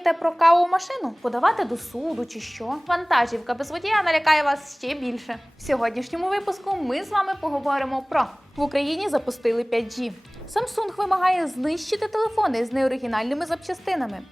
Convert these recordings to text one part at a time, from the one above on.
мрієте про каву машину? Подавати до суду чи що? Вантажівка без водія налякає вас ще більше. В сьогоднішньому випуску ми з вами поговоримо про в Україні запустили 5G. Samsung вимагає знищити телефони з неоригінальними запчастинами.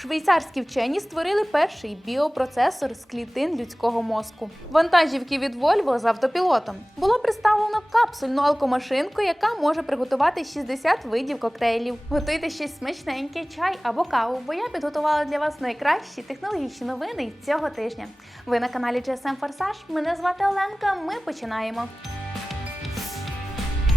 Швейцарські вчені створили перший біопроцесор з клітин людського мозку. Вантажівки від Volvo з автопілотом було представлено капсульну алкомашинку, яка може приготувати 60 видів коктейлів. Готуйте щось смачненьке, чай або каву, бо я підготувала для вас найкращі технологічні новини цього тижня. Ви на каналі GSM Форсаж. Мене звати Оленка. Ми починаємо.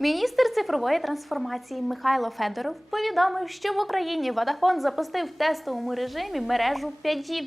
Міністр цифрової трансформації Михайло Федоров повідомив, що в Україні Водафон запустив в тестовому режимі мережу 5G.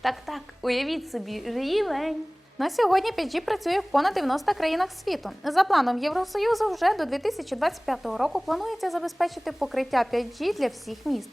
Так, так, уявіть собі, рівень. На сьогодні 5G працює в понад 90 країнах світу. За планом Євросоюзу, вже до 2025 року планується забезпечити покриття 5G для всіх міст.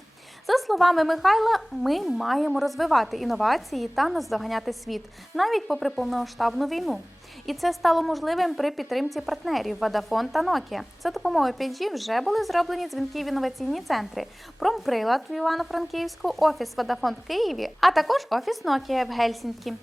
За словами Михайла, ми маємо розвивати інновації та наздоганяти світ, навіть попри повномасштабну війну. І це стало можливим при підтримці партнерів Vodafone та Nokia. За допомогою 5G вже були зроблені дзвінки в інноваційні центри: Промприлад в Івано-Франківську, офіс Vodafone в Києві, а також офіс Nokia в Гельсінкі.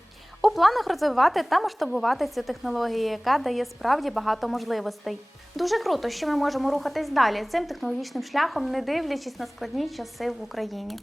У планах розвивати та масштабувати цю технологію, яка дає справді багато можливостей. Дуже круто, що ми можемо рухатись далі цим технологічним шляхом, не дивлячись на складні часи в Україні.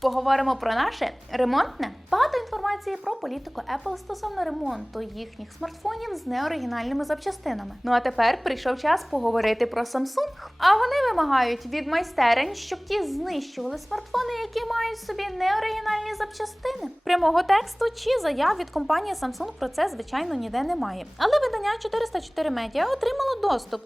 Поговоримо про наше ремонтне. Багато інформації про політику Apple стосовно ремонту їхніх смартфонів з неоригінальними запчастинами. Ну а тепер прийшов час поговорити про Samsung. А вони вимагають від майстерень, щоб ті знищували смартфони, які мають собі неоригінальні запчастини. Прямого тексту чи заяв від компанії Samsung про це звичайно ніде немає. Але видання 404 Media отримало доступ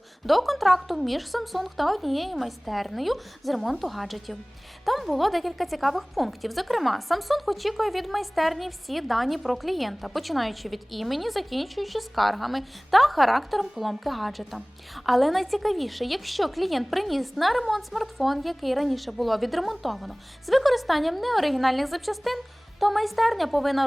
до контракту між Samsung та однією майстернею з ремонту гаджетів. Там було декілька цікавих пунктів. Зокрема, Samsung очікує від майстерні всі дані про клієнта, починаючи від імені, закінчуючи скаргами та характером поломки гаджета. Але найцікавіше, якщо клієнт приніс на ремонт смартфон, який раніше було відремонтовано, з використанням неоригінальних запчастин. То майстерня повинна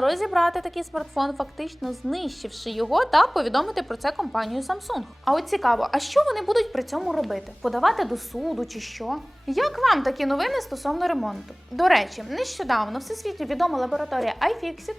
розібрати такий смартфон, фактично знищивши його, та повідомити про це компанію Samsung. А от цікаво, а що вони будуть при цьому робити? Подавати до суду чи що? Як вам такі новини стосовно ремонту? До речі, нещодавно всесвітньо відома лабораторія iFixit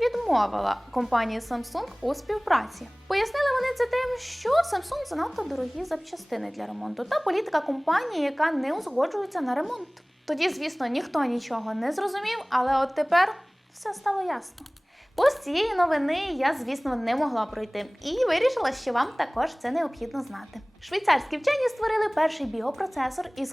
відмовила компанії Samsung у співпраці. Пояснили вони це тим, що Samsung занадто дорогі запчастини для ремонту та політика компанії, яка не узгоджується на ремонт. Тоді, звісно, ніхто нічого не зрозумів, але от тепер все стало ясно. Повз цієї новини я, звісно, не могла пройти і вирішила, що вам також це необхідно знати. Швейцарські вчені створили перший біопроцесор із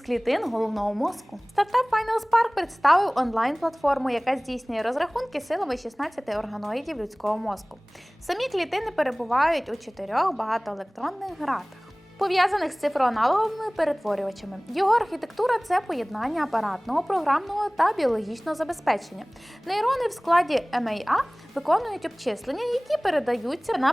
клітин головного мозку. Стартап Final Spark представив онлайн-платформу, яка здійснює розрахунки силами 16 органоїдів людського мозку. Самі клітини перебувають у чотирьох багатоелектронних гратах пов'язаних з цифроаналоговими перетворювачами. Його архітектура це поєднання апаратного, програмного та біологічного забезпечення. Нейрони в складі MAA виконують обчислення, які передаються на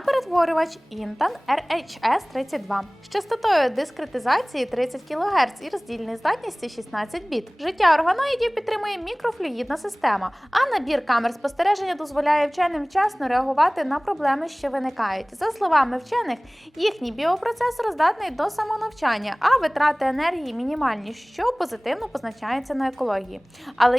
перетворювач Intel RHS-32 з частотою дискретизації 30 кГц і роздільною здатністю 16 біт. Життя органоїдів підтримує мікрофлюїдна система, а набір камер спостереження дозволяє вченим вчасно реагувати на проблеми, що виникають. За словами вчених, їхній біопроцесор здатний до самонавчання, а витрати енергії мінімальні, що позитивно позначається на екології. Але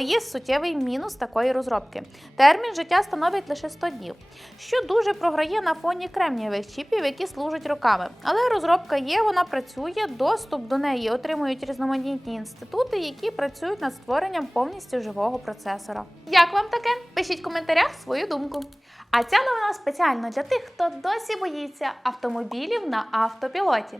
є суттєвий мінус такої розробки. Термін життя становить лише 100 днів, що дуже програє на фоні кремнієвих чіпів, які служать роками. Але розробка є, вона працює, доступ до неї отримують різноманітні інститути, які працюють над створенням повністю живого процесора. Як вам таке? Пишіть в коментарях свою думку. А ця новина спеціально для тих, хто досі боїться автомобілів на автопілоті.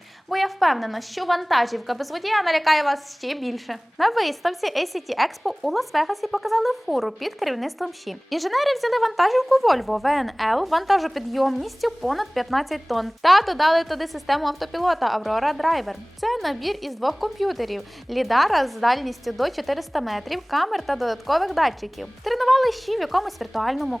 Бо я впевнена, що вантажівка без водія налякає вас ще більше. На виставці ACT Expo у Лас-Вегасі показали фуру під керівництвом ЩІ. Інженери взяли вантажівку Volvo VNL вантажопідйомністю понад 15 тонн та додали туди систему автопілота Aurora Driver. Це набір із двох комп'ютерів, лідара з дальністю до 400 метрів, камер та додаткових датчиків. Тренували ЩІ в якомусь віртуальному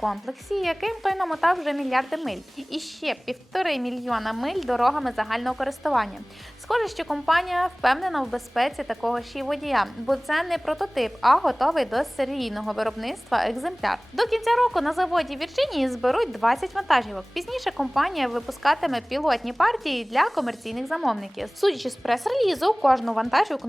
комплексі, яким той намотав вже мільярди миль. І ще півтори мільйона миль дорогами загального користування користування. Схоже, що компанія впевнена в безпеці такого ж і водія, бо це не прототип, а готовий до серійного виробництва екземпляр. До кінця року на заводі Вірджинії зберуть 20 вантажівок. Пізніше компанія випускатиме пілотні партії для комерційних замовників. Судячи з прес-релізу, кожну вантажівку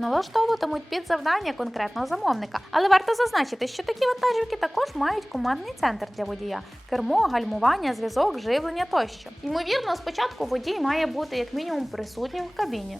налаштовуватимуть під завдання конкретного замовника. Але варто зазначити, що такі вантажівки також мають командний центр для водія: кермо, гальмування, зв'язок, живлення тощо. Ймовірно, спочатку водій має бути як мінімум присутнім в кабіні.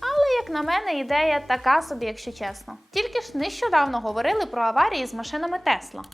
Але, як на мене, ідея така собі, якщо чесно. Тільки ж нещодавно говорили про аварії з машинами Тесла.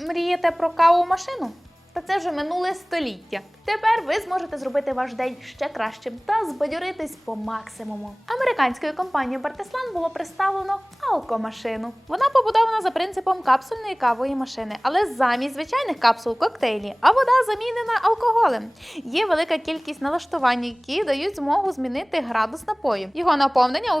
Мрієте про каву машину? Та це вже минуле століття. Тепер ви зможете зробити ваш день ще кращим та збадьоритись по максимуму. Американською компанією Бартеслан було представлено алкомашину. Вона побудована за принципом капсульної кавої машини, але замість звичайних капсул коктейлі, а вода замінена алкоголем. Є велика кількість налаштувань, які дають змогу змінити градус напою, його наповнення у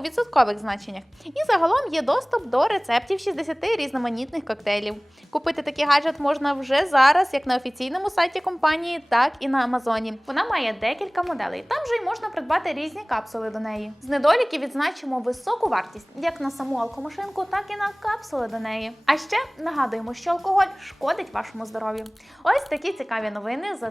відсоткових значеннях. І загалом є доступ до рецептів 60 різноманітних коктейлів. Купити такий гаджет можна вже зараз, як на офіційному сайті компанії, так і на Амазоні. Вона має декілька моделей. Там же й можна придбати різні капсули до неї. З недоліків відзначимо високу вартість як на саму алкомашинку, так і на капсули до неї. А ще нагадуємо, що алкоголь шкодить вашому здоров'ю. Ось такі цікаві новини за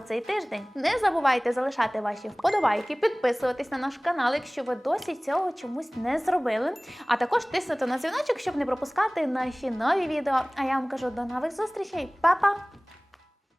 цей тиждень. Не забувайте залишати ваші вподобайки, підписуватись на наш канал, якщо ви досі цього чомусь не зробили. А також тиснути на дзвіночок, щоб не пропускати наші нові відео. А я вам кажу до нових зустрічей, Па-па!